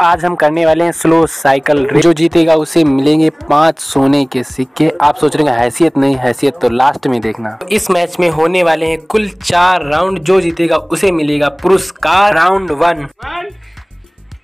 आज हम करने वाले हैं स्लो साइकिल रेस जो जीतेगा उसे मिलेंगे पाँच सोने के सिक्के। आप सोच रहे हैं हैसियत नहीं हैसियत तो लास्ट में देखना। इस मैच में होने वाले हैं कुल चार राउंड जो जीतेगा उसे मिलेगा पुरस्कार। Round one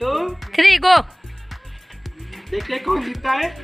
two three go देखिए कौन जीतता है।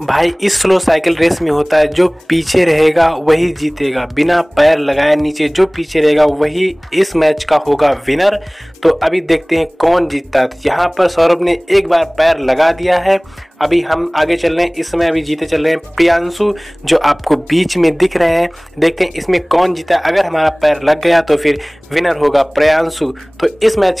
भाई, इस स्लो साइकिल रेस में होता है, जो पीछे रहेगा, वही जीतेगा। बिना पैर लगाए नीचे, जो पीछे रहेगा, वही इस मैच का होगा विनर तो अभी देखते हैं कौन जीतता है। यहाँ पर सौरभ ने एक बार पैर लगा दिया है अभी हम आगे चल रहे हैं इस समय अभी जीते चल रहे हैं प्रियांशु, जो आपको बीच में दिख रहे हैं। देखते हैं, इसमें कौन जीता अगर हमारा पैर लग गया तो फिर विनर होगा प्रियांशु। तो इस मैच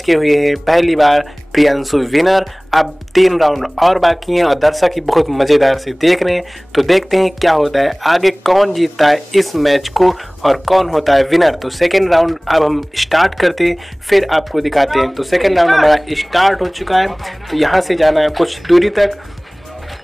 के हुए हैं, पहली बार प्रियांशु विनर अब तीन राउंड और बाकी हैं और दर्शक ही बहुत मज़ेदार से देख रहे हैं। तो देखते हैं क्या होता है, आगे कौन जीतता है इस मैच को और कौन होता है विनर तो सेकेंड राउंड अब हम स्टार्ट करते हैं, फिर आपको दिखाते हैं। तो सेकेंड राउंड हमारा स्टार्ट हो चुका है तो यहाँ से जाना है कुछ दूरी तक।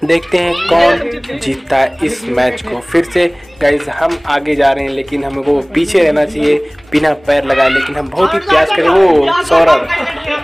देखते हैं कौन जीतता है इस मैच को। फिर से गाइज़ हम आगे जा रहे हैं, लेकिन हमको पीछे रहना चाहिए, बिना पैर लगाए। लेकिन हम बहुत ही प्रयास करें वो सौरभ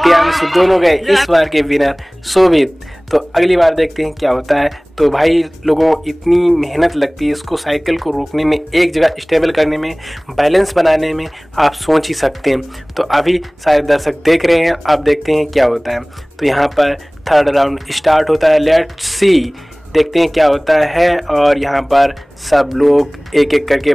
प्रियांशु दोनों गए इस बार के विनर शोभित। तो अगली बार देखते हैं क्या होता है। तो भाई, लोगों, इतनी मेहनत लगती है इसको साइकिल को रोकने में, एक जगह स्टेबल करने में बैलेंस बनाने में आप सोच ही सकते हैं। तो अभी सारे दर्शक देख रहे हैं, आप देखते हैं क्या होता है। तो यहाँ पर थर्ड राउंड स्टार्ट होता है। लेट सी देखते हैं क्या होता है। और यहाँ पर सब लोग एक एक करके,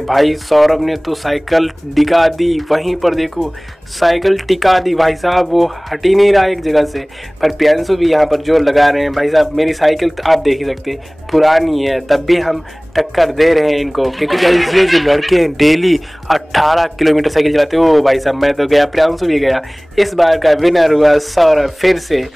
भाई सौरभ ने तो साइकिल डिगा दी। वहीं पर देखो साइकिल टिका दी। भाई साहब, वो हट ही नहीं रहा एक जगह से। पर प्रियांशु भी यहाँ पर ज़ोर लगा रहे हैं। भाई साहब, मेरी साइकिल तो आप देख ही सकते हैं। पुरानी है, तब भी हम टक्कर दे रहे हैं इनको। क्योंकि ये जो लड़के हैं डेली 18 किलोमीटर साइकिल चलाते ओ भाई साहब, मैं तो गया प्रियांशु भी गया। इस बार का विनर हुआ सौरभ, फिर से।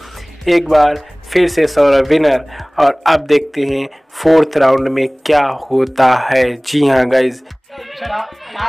एक बार फिर से सौरभ विनर और अब देखते हैं फोर्थ राउंड में क्या होता है। जी हाँ गाइज़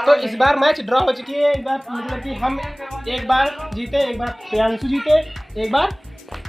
तो इस बार मैच ड्रॉ हो चुकी है। इस बार मतलब कि हम एक बार जीते एक बार प्रियांशु जीते एक बार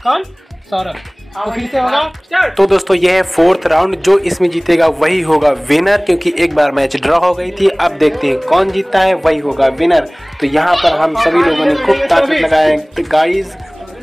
कौन? सौरभ। तो फिर से होगा। तो दोस्तों यह है फोर्थ राउंड जो इसमें जीतेगा वही होगा विनर क्योंकि एक बार मैच ड्रॉ हो गई थी। अब देखते हैं कौन जीतता है वही होगा विनर तो यहाँ पर हम सभी लोगों ने खूब ताकत लगाए तो गाइज़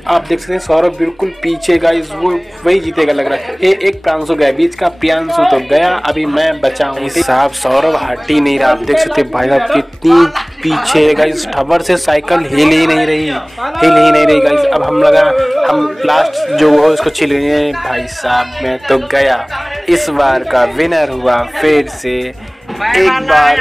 आप देख सकते हैं सौरभ बिल्कुल पीछे गाइस वो वही जीतेगा लग रहा है। ए, एक प्रांशु गया बीच का प्रियांशु तो गया अभी मैं बचा हूँ साहब सौरभ हट ही नहीं रहा आप देख सकते भाई साहब कितनी पीछे है गाइस ठबर से साइकिल हिल ही नहीं रही हिल ही नहीं रही गाइस अब हम लगा हम लास्ट जो हो उसको छिल हैं। भाई साहब मैं तो गया। इस बार का विनर हुआ फिर से। एक बार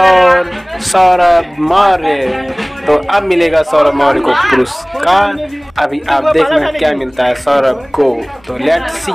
और सौरभ मौर्य तो अब मिलेगा सौरभ मौर्य को पुरस्कार। अभी आप देखना क्या मिलता है सौरभ को। तो लेट सी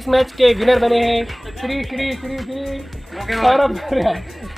इस मैच के विनर बने हैं। श्री श्री श्री श्री। सौरभ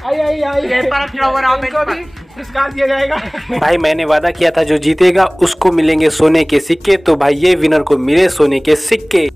आई आई आई। इनको भी पुरस्कार दिया जाएगा। भाई मैंने वादा किया था जो जीतेगा उसको मिलेंगे सोने के सिक्के। तो भाई ये विनर को मिले सोने के सिक्के।